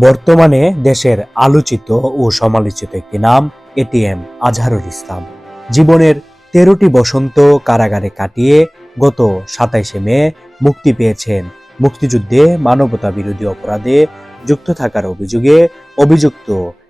বর্তমানে দেশের আলোচিত ও সমালোচিত একটি নাম এটিএম আজহারুল ইসলাম। জীবনের তেরোটি বসন্ত কারাগারে কাটিয়ে গত সাতাইশে মে মুক্তি পেয়েছেন মুক্তিযুদ্ধে মানবতা বিরোধী অপরাধে যুক্ত থাকার অভিযোগে অভিযুক্ত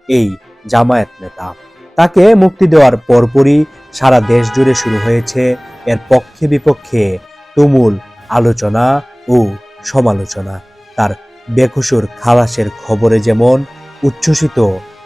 এই জামায়াত নেতা। তাকে মুক্তি দেওয়ার পরপরই সারা দেশ জুড়ে শুরু হয়েছে এর পক্ষে বিপক্ষে তুমুল আলোচনা ও সমালোচনা। তার বেকসুর খালাসের খবরে যেমন উচ্ছ্বসিত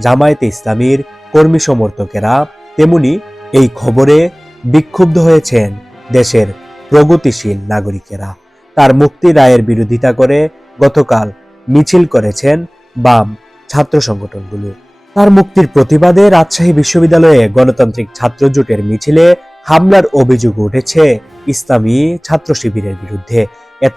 জামায়াতে ইসলামীর কর্মী সমর্থকেরা, তেমনি এই খবরে বিক্ষুব্ধ হয়েছেন দেশের প্রগতিশীল নাগরিকেরা। তার মুক্তি রায়ের বিরোধিতা করে গতকাল মিছিল করেছেন বাম ছাত্র সংগঠনগুলো। তার মুক্তির প্রতিবাদে রাজশাহী বিশ্ববিদ্যালয়ে গণতান্ত্রিক ছাত্র জোটের মিছিলে হামলার অভিযোগ উঠেছে ইসলামী ছাত্র শিবিরের বিরুদ্ধে। এত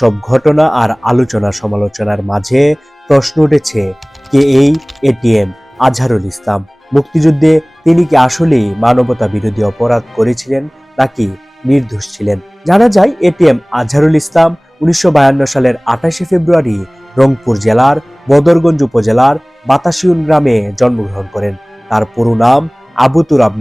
সব ঘটনা আর আলোচনা সমালোচনার মাঝে প্রশ্ন উঠেছে, কে এই এটিএম আজহারুল ইসলাম। মুক্তিযুদ্ধে তিনি কি আসলেই মানবতা বিরোধী অপরাধ করেছিলেন নাকি নির্দোষ ছিলেন? জানা যায় এটিএম আজহারুল ইসলাম উনিশশো বায়ান্ন সালের আঠাশে ফেব্রুয়ারি রংপুর জেলার বদরগঞ্জ উপজেলার বাতাসিউন গ্রামে জন্মগ্রহণ করেন। তার পুরো নাম আবু তুরাব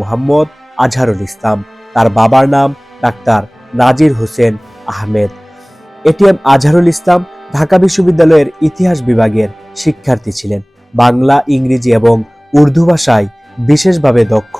মুহাম্মদ আজহারুল ইসলাম। তার বাবার নাম ডাক্তার নাজির হোসেন আহমেদ। এটিএম আজহারুল ইসলাম ঢাকা বিশ্ববিদ্যালয়ের ইতিহাস বিভাগের শিক্ষার্থী ছিলেন। বাংলা, ইংরেজি এবং উর্দু ভাষায় বিশেষভাবে দক্ষ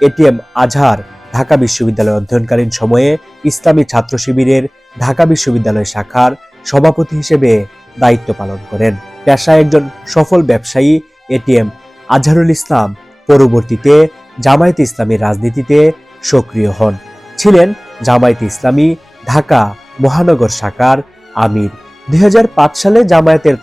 এটিএম আজহার ঢাকা বিশ্ববিদ্যালয়ে অধ্যয়নকালীন সময়ে ইসলামী ছাত্র শিবিরের ঢাকা বিশ্ববিদ্যালয় শাখার সভাপতি হিসেবে দায়িত্ব পালন করেন। পেশায় একজন সফল ব্যবসায়ী এটিএম আজহারুল ইসলাম পরবর্তীতে জামায়াতে ইসলামী রাজনীতিতে সক্রিয় হন। ছিলেন জামায়াতে ইসলামী ঢাকা মহানগর শাখার আমির। দুই হাজার পাঁচ সালে জামায়াতের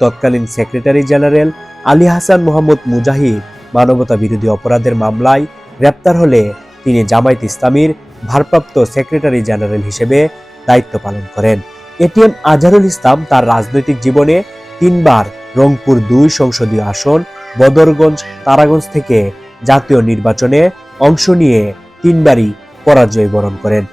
তৎকালীন সেক্রেটারি জেনারেল আলী হাসান মোহাম্মদ মুজাহিদ মানবতা বিরোধী অপরাধের মামলায় গ্রেপ্তার হলে তিনি জামায়াত ইসলামীর ভারপ্রাপ্ত সেক্রেটারি জেনারেল হিসেবে দায়িত্ব পালন করেন। এটিএম আজহারুল ইসলাম তার রাজনৈতিক জীবনে তিনবার রংপুর দুই সংসদীয় আসন, বদরগঞ্জ, তারাগঞ্জ থেকে জাতীয় নির্বাচনে অংশ নিয়ে তিনবারই পরাজয় বরণ করেন।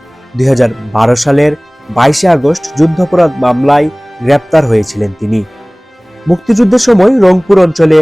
দুই হাজার বারো সালের বাইশে আগস্ট যুদ্ধাপরাধ মামলায় গ্রেপ্তার হয়েছিলেন তিনি। মুক্তিযুদ্ধের সময় রংপুর অঞ্চলে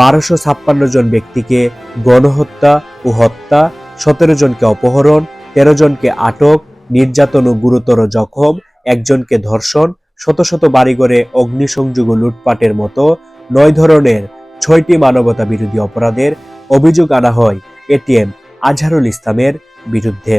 বারোশো ছাপ্পান্ন জন ব্যক্তিকে গণহত্যা ও হত্যা, সতেরো জনকে অপহরণ, তেরো জনকে আটক, নির্যাতন ও গুরুতর জখম, একজনকে ধর্ষণ, শত শত বাড়িঘরে অগ্নিসংযোগ ও লুটপাটের মতো নয় ধরনের ছয়টি মানবতা বিরোধী অপরাধের অভিযোগ আনা হয় এটিএম আজহারুল ইসলামের বিরুদ্ধে।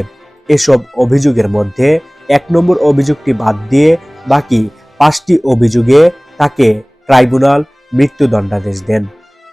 এসব অভিযোগের মধ্যে এক নম্বর অভিযোগটি বাদ দিয়ে বাকি পাঁচটি অভিযোগে তাকে ট্রাইব্যুনাল মৃত্যুদণ্ডাদেশ দেন।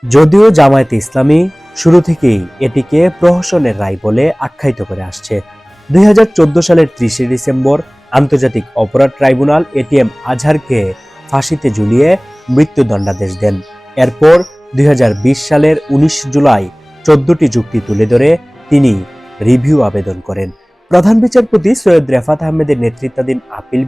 যদিও জামায়াতে ইসলামী শুরু থেকেই এটিকে প্রহসনের রায় বলে আখ্যায়িত করে আসছে। দুই হাজার চোদ্দ সালের ত্রিশে ডিসেম্বর আন্তর্জাতিক অপরাধ ট্রাইব্যুনাল এটিএম আজহারকে ফাঁসিতে ঝুলিয়ে মৃত্যুদণ্ডাদেশ দেন। এরপর দুই হাজার বিশ সালের উনিশ জুলাই চোদ্দটি যুক্তি তুলে ধরে তিনি রিভিউ আবেদন করেন। প্রধান বিচারপতি সৈয়দ রেফাত আহমেদের নেতৃত্বাধীন আপিল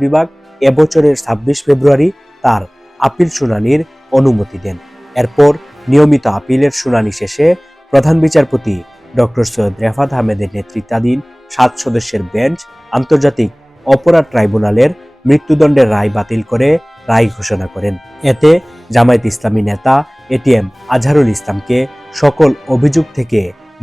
বিভাগ এবছরের ছাব্বিশ ফেব্রুয়ারি তার আপিল শুনানির অনুমতি দেন। এরপর নিয়মিত আপিলের শুনানি শেষে প্রধান বিচারপতি ডক্টর সৈয়দ রেফাত আহমেদের নেতৃত্বাধীন সাত সদস্যের বেঞ্চ আন্তর্জাতিক অপরাধ ট্রাইব্যুনালের মৃত্যুদণ্ডের রায় বাতিল করে রায় ঘোষণা করেন। এতে জামায়াত ইসলামী নেতা এটিএম আজহারুল ইসলামকে সকল অভিযোগ থেকে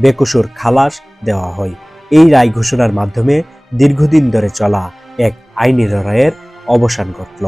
বেকসুর খালাস দেওয়া হয়। এই রায় ঘোষণার মাধ্যমে দীর্ঘদিন ধরে চলা এক আইনি লড়াইয়ের অবসান ঘটল।